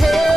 tell